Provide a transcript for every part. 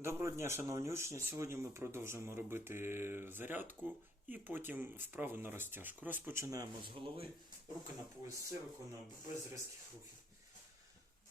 Доброго дня, шановні учні. Сьогодні ми продовжуємо робити зарядку і потім вправу на розтяжку. Розпочинаємо з голови, руки на пояс, все виконуємо без різких рухів.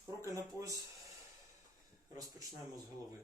Руки на пояс. Розпочинаємо з голови.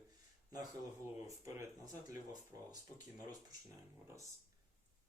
Нахили голови вперед, назад, ліво, вправо. Спокійно розпочинаємо. Раз,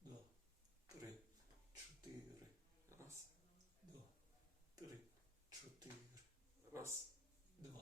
два, три, чотири. Раз, два, три, чотири. Раз, два,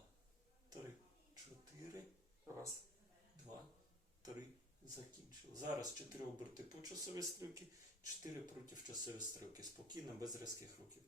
три, чотири. Раз, два, три. Закінчили. Зараз чотири оберти по часовій стрілки, чотири проти часової стрілки. Спокійно, без різких рухів.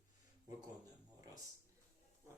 Виконуємо. Раз, два,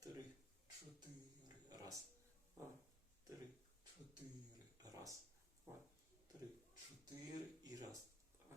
три, чотири. Раз, два, три, чотири. Раз, два, три, чотири. І раз, два,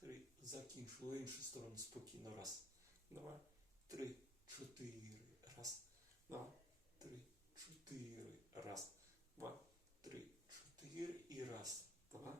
три. Закінчили. Іншу сторону спокійно. Раз, два, три, чотири. Раз, два, три, чотири. Раз, два, три, чотири. І раз, два,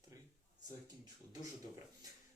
три. Закінчили. Дуже добре.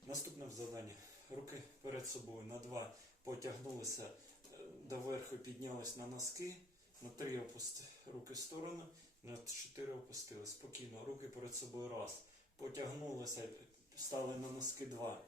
Наступне завдання. Руки перед собою на два потягнулися е, доверху, піднялись на носки. На три опусти руки в сторону, на чотири опустили. Спокійно. Руки перед собою раз. Потягнулися, стали на носки два.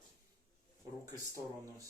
Руки в сторону.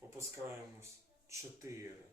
Опускаємось. Чотири.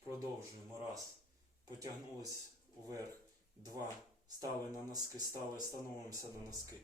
Продовжуємо. Раз. Потягнулись вверх. Два. Стали на носки, стали, становимося на носки.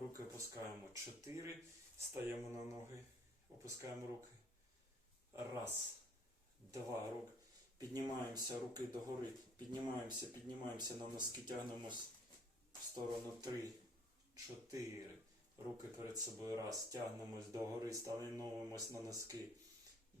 Руки опускаємо. Чотири. Стаємо на ноги. Опускаємо руки. Раз. Два. Рук. Піднімаємося, руки догори. Піднімаємося, піднімаємося на носки, тягнемось в сторону. Три. Чотири. Руки перед собою. Раз. Тягнемось догори, становимось на носки.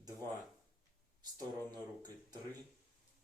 Два. В сторону руки. Три.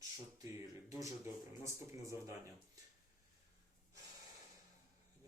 Чотири. Дуже добре. Наступне завдання.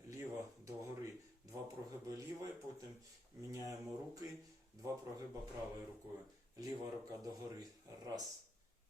Ліва догори. Два прогиби лівої, потім міняємо руки. Два прогиба правою рукою. Ліва рука догори. Раз,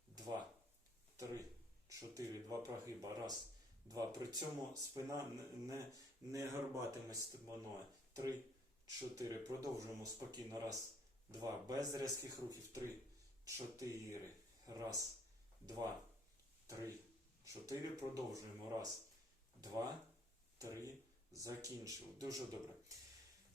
два, три, чотири. Два прогиба. Раз, два. При цьому спина не, не, горбатиме спиною. Три, чотири. Продовжуємо спокійно. Раз, два. Без різких рухів. Три, чотири. Раз, два, три, чотири. Продовжуємо. Раз, два, три. Закінчили. Дуже добре.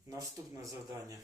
Наступне завдання.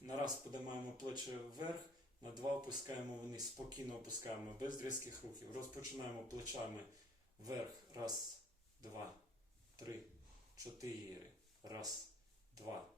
На раз подимаємо плечі вверх, на два опускаємо вниз. Спокійно опускаємо, без різких рухів. Розпочинаємо плечами вверх. Раз, два, три, чотири. Раз, два,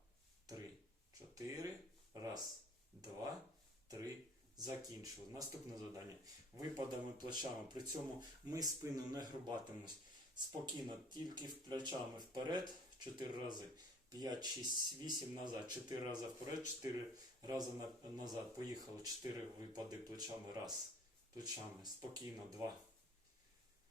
три, чотири. Раз, два, три. Закінчили. Наступне завдання. Випадами плечами. При цьому ми спину не грубатимось. Спокійно, тільки плечами вперед. 4 рази. 5, 6, 8 назад. 4 рази вперед, 4 рази на- назад. Поїхали. 4 випади плечами. Раз. Плечами. Спокійно. 2.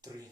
3.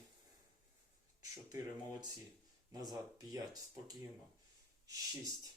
4. Молодці. Назад. 5. Спокійно. 6.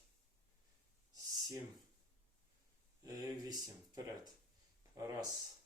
7. 8. Вперед. Раз.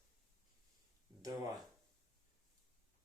Два.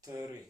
Три.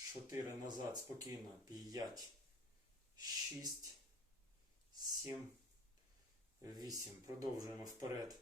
Чотири назад, спокійно. П'ять, шість, сім, вісім. Продовжуємо вперед.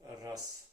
Раз,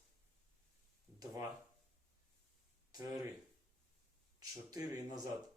два, три, чотири і назад.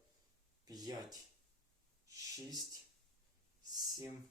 П'ять, шість, сім,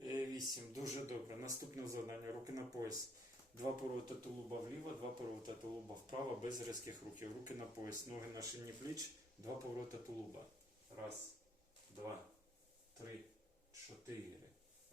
е, вісім. Дуже добре. Наступне завдання. Руки на пояс. Два повороти тулуба вліво, два повороти тулуба вправо, без різких рухів. Руки на пояс, ноги на шині пліч, два повороти тулуба. Раз, два, три, чотири.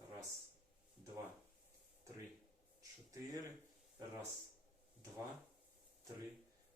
Раз, два, три, чотири. Раз, два, три.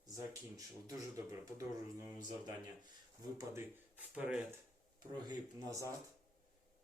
Закінчили. Дуже добре. Подовжуємо завдання. Випади вперед, прогиб назад.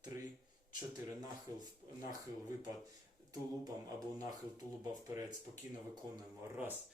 Три, чотири. Нахил, нахил, випад тулубом або нахил тулуба вперед. Спокійно виконуємо. Раз.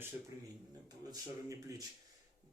Шиприні, не ширині пліч.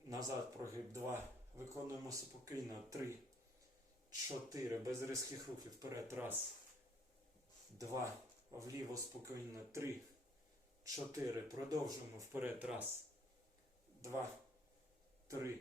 Назад прогиб. Два. Виконуємо спокійно. Три. Чотири. Без різких рухів. Вперед. Раз. Два. Вліво спокійно. Три. Чотири. Продовжуємо вперед. Раз. Два. Три.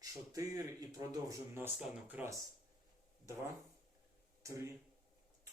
Чотири. І продовжуємо на останок. Раз. Два. Три.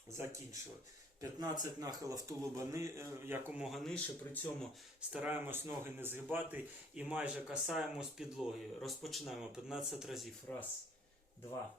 Закінчили. 15 нахилів тулуба е, якомога нижче. При цьому стараємось ноги не згибати і майже касаємось підлоги. Розпочинаємо 15 разів. Раз, два,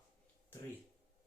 три,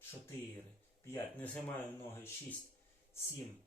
чотири, п'ять. Не згимаємо ноги. Шість, сім,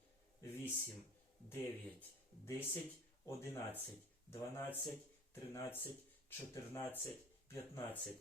вісім, дев'ять, десять, одинадцять, дванадцять, тринадцять, чотирнадцять, п'ятнадцять.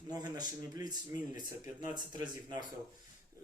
Ноги на шині бліц, мільниця, 15 разів нахил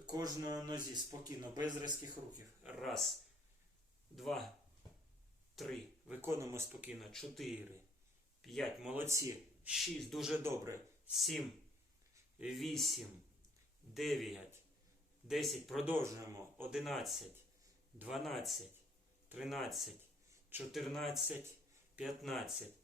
кожної нозі спокійно, без різких рухів. Раз, два, три. Виконуємо спокійно. Чотири, п'ять. Молодці. Шість. Дуже добре. Сім, вісім, дев'ять, десять. Продовжуємо. Одинадцять, дванадцять, тринадцять, чотирнадцять, п'ятнадцять.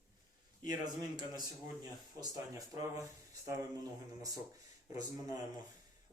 І розминка на сьогодні остання вправа. Ставимо ноги на носок, розминаємо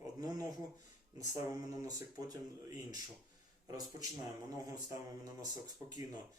одну ногу, ставимо на носок, потім іншу. Розпочинаємо. Ногу ставимо на носок спокійно.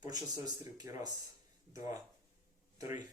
По часовій стрілки. Раз, два, три,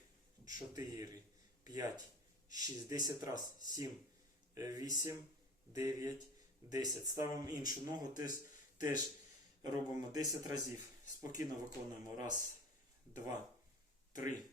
чотири, п'ять, шість, десять раз. Сім, вісім, дев'ять, десять. Ставимо іншу ногу, теж, теж робимо 10 разів. Спокійно виконуємо. Раз, два, три,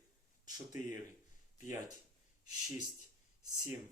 чотири, п'ять, шість, сім,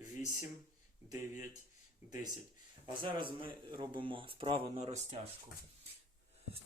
вісім, дев'ять, десять. А зараз ми робимо вправо на розтяжку.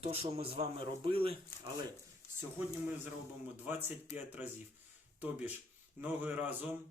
То, що ми з вами робили, але сьогодні ми зробимо 25 разів. Тобі ж ноги разом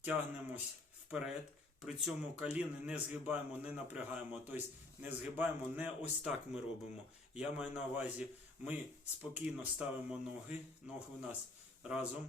тягнемось вперед. При цьому коліни не згибаємо, не напрягаємо. Тобто не згибаємо, не ось так ми робимо. Я маю на увазі, ми спокійно ставимо ноги, ноги у нас разом.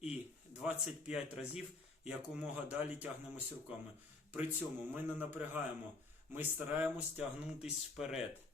І 25 разів якомога далі тягнемось руками. При цьому ми не напрягаємо, ми стараємось тягнутись вперед.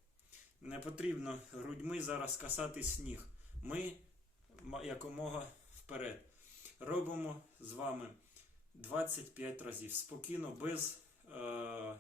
Не потрібно грудьми зараз касатись ніг. Ми якомога вперед. Робимо з вами 25 разів. Спокійно, без е-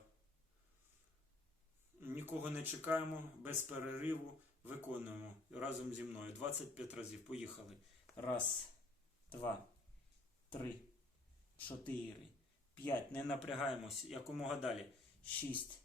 нікого не чекаємо, без перериву. Виконуємо разом зі мною. 25 разів. Поїхали. Раз, два, три, чотири, п'ять. Не напрягаємось. Якомога далі. Шість,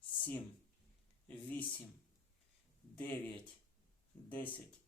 сім, вісім, дев'ять, десять,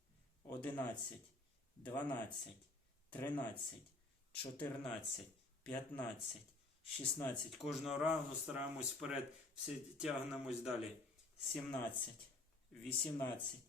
одинадцять, дванадцять, тринадцять, чотирнадцять, п'ятнадцять, шістнадцять. Кожного разу стараємось вперед. Всі тягнемось далі. Сімнадцять, вісімнадцять,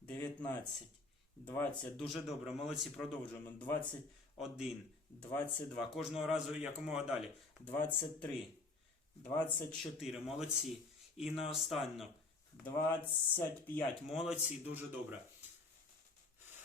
дев'ятнадцять. 20. Дуже добре. Молодці, продовжуємо. 21, 22. Кожного разу якомога далі. 23, 24. Молодці. І на останню. 25. Молодці, дуже добре.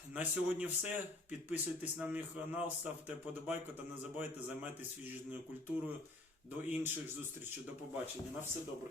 На сьогодні все. Підписуйтесь на мій канал, ставте подобайку та не забувайте займатися фізичною культурою. До інших зустрічей. До побачення. На все добре.